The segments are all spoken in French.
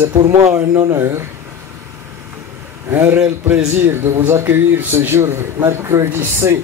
C'est pour moi un honneur, un réel plaisir de vous accueillir ce jour, mercredi 5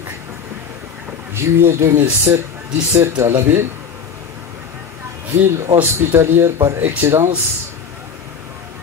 juillet 2017 à l'Abbé, ville hospitalière par excellence,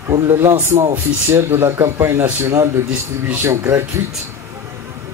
pour le lancement officiel de la campagne nationale de distribution gratuite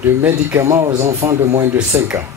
de médicaments aux enfants de moins de 5 ans.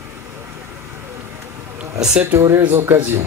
À cette heureuse occasion,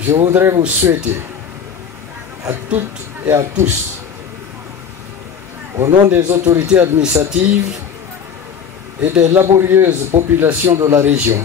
je voudrais vous souhaiter à toutes et à tous, au nom des autorités administratives et des laborieuses populations de la région,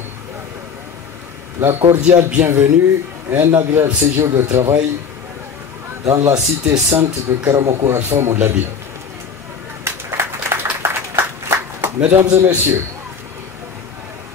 la cordiale bienvenue et un agréable séjour de travail dans la cité sainte de Karamoko Alpha Moulabi. Mesdames et messieurs,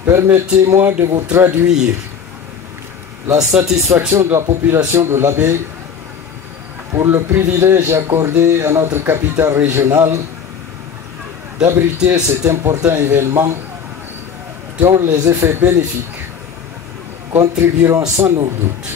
permettez-moi de vous traduire la satisfaction de la population de l'abbé pour le privilège accordé à notre capitale régionale d'abriter cet important événement dont les effets bénéfiques contribueront sans nos doute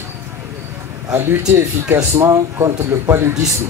à lutter efficacement contre le paludisme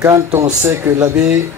quand on sait que l'abbé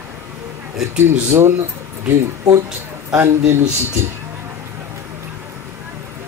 est une zone d'une haute endémicité.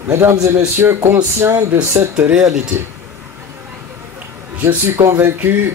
Mesdames et messieurs, conscients de cette réalité, je suis convaincu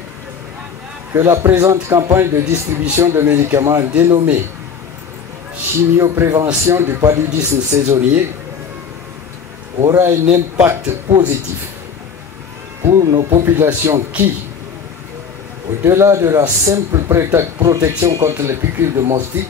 que la présente campagne de distribution de médicaments dénommée Chimioprévention du paludisme saisonnier aura un impact positif pour nos populations qui, au-delà de la simple protection contre les piqûres de moustiques,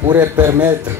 pourrait permettre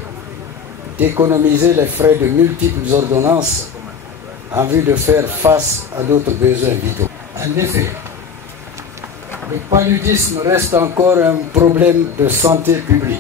d'économiser les frais de multiples ordonnances en vue de faire face à d'autres besoins vitaux. En effet, le paludisme reste encore un problème de santé publique.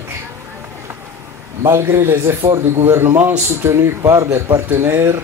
Malgré les efforts du gouvernement soutenus par des partenaires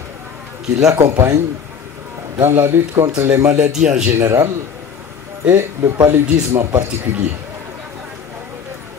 qui l'accompagnent dans la lutte contre les maladies en général et le paludisme en particulier.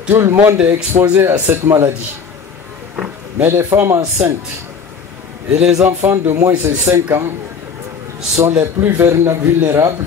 Tout le monde est exposé à cette maladie. Mais les femmes enceintes et les enfants de moins de 5 ans sont les plus vulnérables,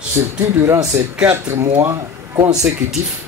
surtout durant ces 4 mois consécutifs,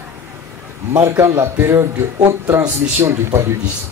marquant la période de haute transmission du paludisme.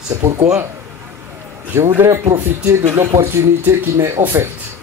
C'est pourquoi je voudrais profiter de l'opportunité qui m'est offerte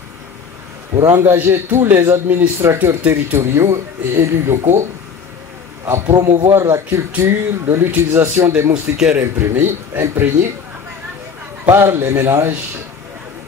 pour engager tous les administrateurs territoriaux et élus locaux à promouvoir la culture de l'utilisation des moustiquaires imprégnés, imprégnés par les ménages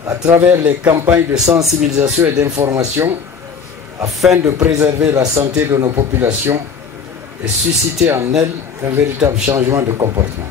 à travers les campagnes de sensibilisation et d'information afin de préserver la santé de nos populations et susciter en elles un véritable changement de comportement.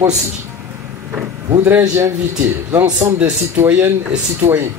Aussi, voudrais-je inviter l'ensemble des citoyennes et citoyens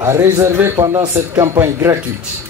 à réserver pendant cette campagne gratuite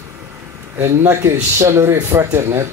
un accueil chaleureux et fraternel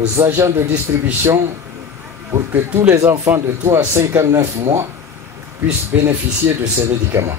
aux agents de distribution pour que tous les enfants de 3 à 59 mois puissent bénéficier de ces médicaments.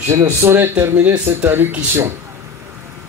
Je ne saurais terminer cette allocution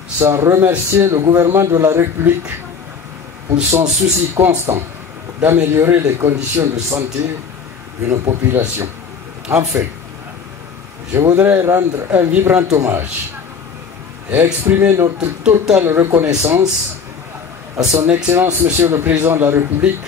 sans remercier le gouvernement de la République pour son souci constant d'améliorer les conditions de santé de nos populations. Enfin, je voudrais rendre un vibrant hommage et exprimer notre totale reconnaissance à son Excellence Monsieur le Président de la République,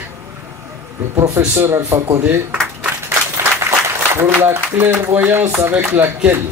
le professeur Alpha Kodé, pour la clairvoyance avec laquelle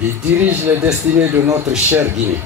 il dirige les destinées de notre chère Guinée.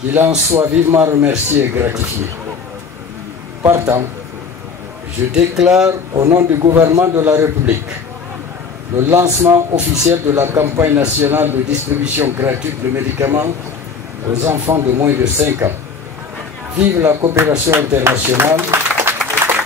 Qu'il en soit vivement remercié et gratifié. Partant, je déclare au nom du gouvernement de la République le lancement officiel de la campagne nationale de distribution gratuite de médicaments aux enfants de moins de 5 ans. Vive la coopération internationale.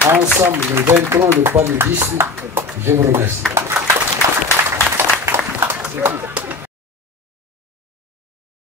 Ensemble, nous vaincrons le paludisme. Je vous remercie.